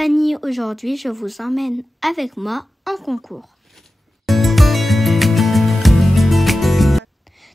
amis, aujourd'hui je vous emmène avec moi en concours?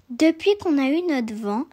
Depuis qu'on a eu notre vent,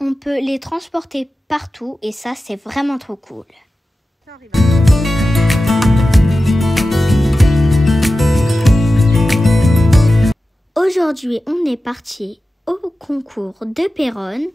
on peut les transporter partout et ça c'est vraiment trop cool. Aujourd'hui on est parti au concours de Péronne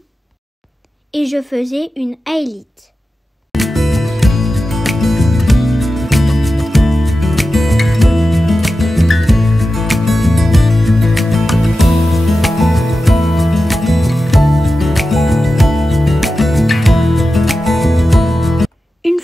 et je faisais une élite.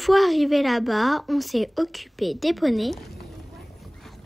Fois arrivé là-bas, on s'est occupé des poneys.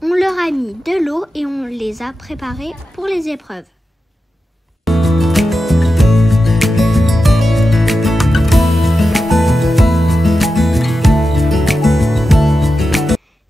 On leur a mis de l'eau et on les a préparés pour les épreuves.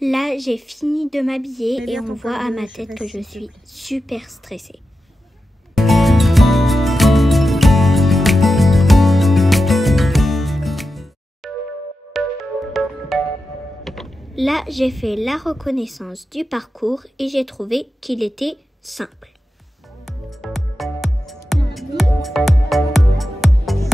Là, j'ai fini de m'habiller et on voit à ma tête que je suis super stressée. Là, j'ai fait la reconnaissance du parcours et j'ai trouvé qu'il était simple.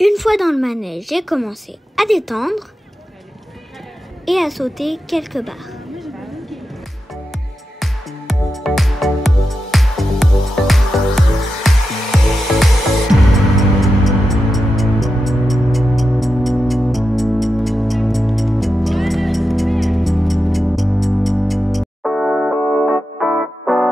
Une fois dans le manège, j'ai commencé à détendre et à sauter quelques barres.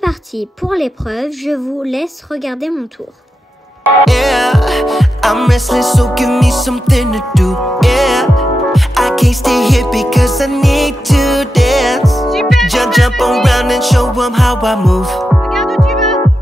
Parti pour l'épreuve, je vous laisse regarder mon tour. Yeah, I'm restless, so give me something to do. Yeah, I can't stay here because I need to dance. Jump, jump around and show 'em how I move.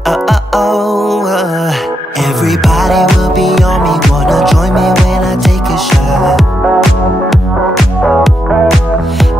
Uh, uh, oh, uh. Everybody will be on me, wanna join me when I take a shot.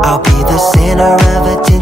I'll be the center of attention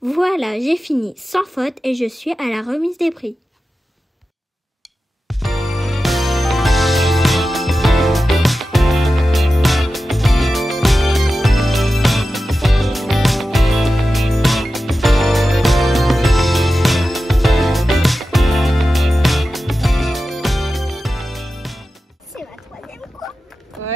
Voilà, j'ai fini sans faute et je suis à la remise des prix.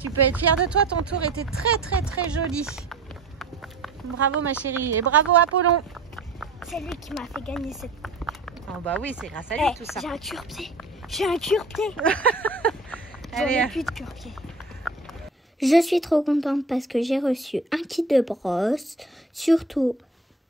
Tu peux être fière de toi, ton tour était très très très joli. Bravo ma chérie et bravo Apollon. C'est lui qui m'a fait gagner cette. Oh bah oui, c'est grâce à lui Eh, tout ça. J'ai un cure-pied. J'ai un cure-pied. J'en ai plus de cure-pied. Je suis trop contente parce que j'ai reçu un kit de brosse, surtout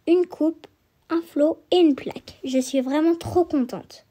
une coupe, un flot et une plaque. Je suis vraiment trop contente.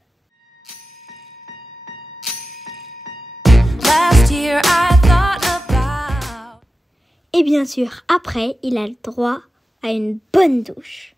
Et bien sûr, après, il a le droit à une bonne douche.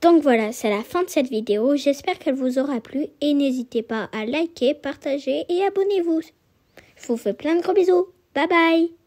Donc voilà, c'est la fin de cette vidéo. J'espère qu'elle vous aura plu et n'hésitez pas à liker, partager et abonnez-vous. Je vous fais plein de gros bisous. Bye bye